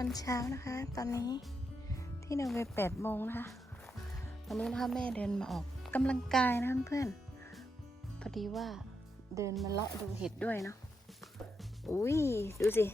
อนเช้านะคะ ตอนนี้ที่หนอร์เวย์แปดโมงนะคะ วันนี้นะคะแม่เดินมาออกกำลังกายนะเพื่อนพอดีว่าเดินมาเลาะดูเห็ดด้วยเนาะอุ้ยดูสิ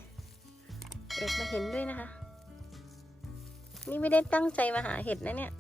เอกมาเห็นด้วยนะคะ นี่ไม่ได้ตั้งใจมาหาเห็ดนะเนี่ย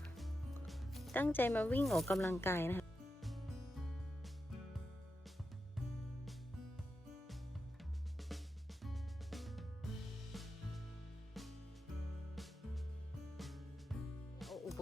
ตั้งใจมาวิ่งออกกำลังกายนะคะ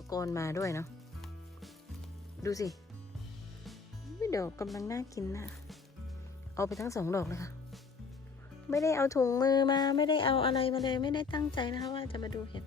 ปกรณ์มาด้วยเนาะ ดูสิไม่ดอกกำลังน่ากินนะ เอาไปทั้งสองดอกเลยค่ะ ไม่ได้เอาถุงมือมา ไม่ได้เอาอะไรมาเลย ไม่ได้ตั้งใจนะคะ ว่าจะมาดูเห็ด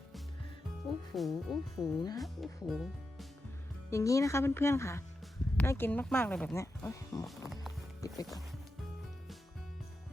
อู้หูอู้หูนะคะอู้หูอย่างนี้นะคะเพื่อนๆค่ะ น่ากินมากๆเลยแบบเนี้ยเอ้ยหมดหยิบไปก่อน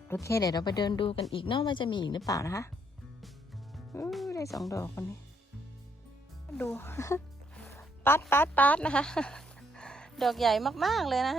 โอเคเดี๋ยวเราไปเดินดูกันอีกเนาะว่าจะมีอีกหรือเปล่านะคะอู้ได้สองดอกคนนี้ ดูปัดปัดปัดนะคะ ดอกใหญ่มากๆเลยนะ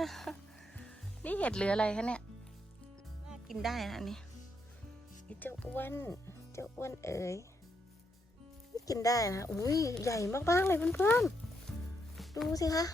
นี่เห็ดเหลืออะไรคะเนี่ยน่ากินได้นะอันนี้เจ้าอ้วนเจ้าอ้วนเอ๋ยนี่กินได้นะ อุ้ยใหญ่มากๆเลยเพื่อนๆ ดูสิคะ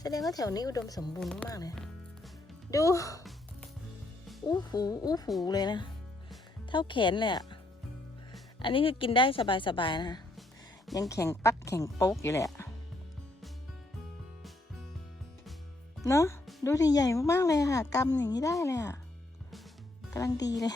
แสดงว่าแถวนี้อุดมสมบูรณ์มากเลย ดู อู้หู อู้หูเลยนะ เท่าแขนเลยอะ อันนี้คือกินได้สบายๆนะคะ ยังแข็งปักแข็งโป๊กอยู่เลยอะเนาะดูดิใหญ่มากๆเลยค่ะกำอย่างนี้ได้เลยอะกำลังดีเลย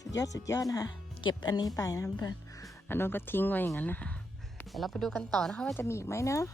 สุดยอดสุดยอดนะคะ เก็บอันนี้ไปนะเพื่อนอันนู้นก็ทิ้งไว้อย่างนั้นนะคะเดี๋ยวเราไปดูกันต่อนะคะว่าจะมีอีกไหมเนาะ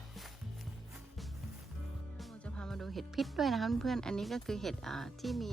เราจะพามาดูเห็ดพิษด้วยนะคะเพื่อนๆอันนี้ก็คือเห็ดอ่าที่มี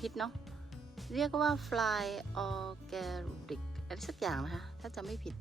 พิษเนาะเรียกว่า fly organic อะไรสักอย่างนะคะ ถ้าจะไม่ผิด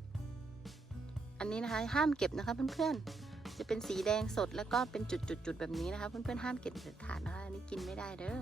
อันนี้นะคะห้ามเก็บนะคะเพื่อนๆ จะเป็นสีแดงสดแล้วก็เป็นจุดๆๆแบบนี้นะคะ เพื่อนๆห้ามเก็บเด็ดขาดนะคะอันนี้กินไม่ได้เด้อ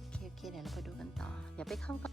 โอเคโอเคเดี๋ยวเราไปดูกันต่ออย่าไปเข้ากับ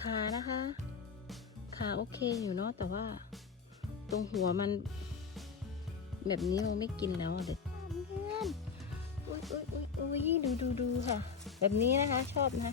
ขานะคะขาโอเคอยู่เนาะแต่ว่า ตรงหัวมัน แบบนี้เราไม่กินแล้วเด็กเพื่อนอุ้ยอุ้ยอุ้ยอุ้ยดูดูดูค่ะ แบบนี้นะคะ ชอบนะ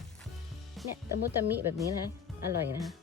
เนี่ยตะมุตะมิแบบนี้นะ อร่อยนะคะ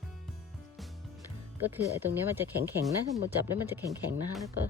ก็คือไอ้ตรงนี้มันจะแข็งๆนะถ้าเราจับแล้วมันจะแข็งๆนะคะ แล้วก็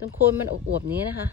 ตรงโคนมันอวบๆนี้นะคะ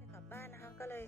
จะกลับบ้านนะคะก็เลย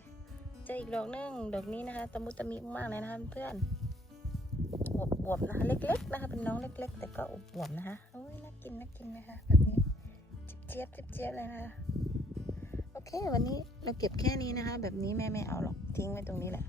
เจออีกดอกหนึงดอกนี้นะคะตะมุตะมิมากเลยนะคะเพื่อนอวบๆนะคะ เล็กๆนะคะเป็นน้องเล็ก ๆ แต่ก็อวบๆนะคะโอ้ยน่ากินน่ากินนะคะแบบนี้เจี๊ยบๆเจี๊ยบๆเลยนะคะ โอเควันนี้เราเก็บแค่นี้นะคะ แบบนี้แม่ไม่เอาหรอกทิ้งไว้ตรงนี้แหละ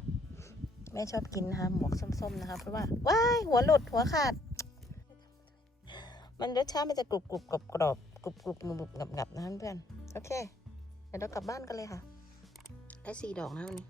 แม่ชอบกินนะคะหมวกส้มๆนะคะเพราะว่าว้ายหัวหลุดหัวขาด มันรสชาติมันจะกรุบกรุบกรอบกรอบกรุบกรุบกรุบงับงับนะคะเพื่อนโอเคเดี๋ยวเรากลับบ้านกันเลยค่ะได้สี่ดอกนะวันนี้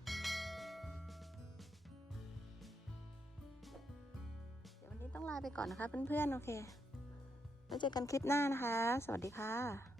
เดี๋ยววันนี้ต้องลาไปก่อนนะคะเพื่อนๆโอเคไว้เจอกันคลิปหน้านะคะ สวัสดีค่ะ